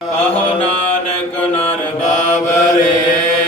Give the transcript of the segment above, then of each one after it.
ਕਹੋ ਨਾਨਕ ਨਰ ਬਾਬਰੇ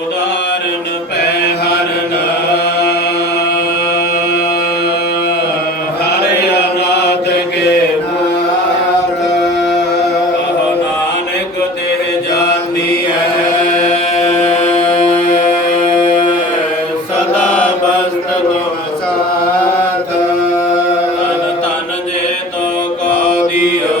be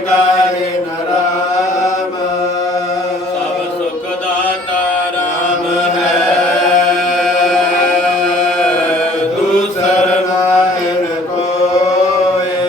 ਗਾਏ ਨਰਾਮ ਸਭ ਸੁਖ ਦਾਤਾ ਰਾਮ ਹੈ ਦੂਸਰ ਨਾਇਨ ਕੋਏ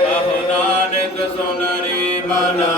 ਕਹੋ ਨਾਨਕ ਸੁਨਰੀ ਮਨਾ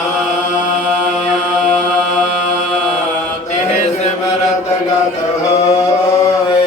ਤਿਹ ਸਿਮਰਤ ਗਤ ਹੋਏ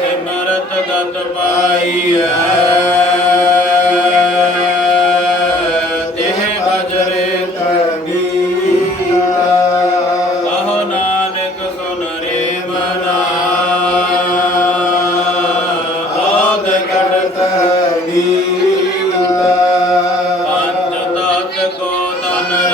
ਸਿਮਰਤ ਗਤ ਪਾਈਐ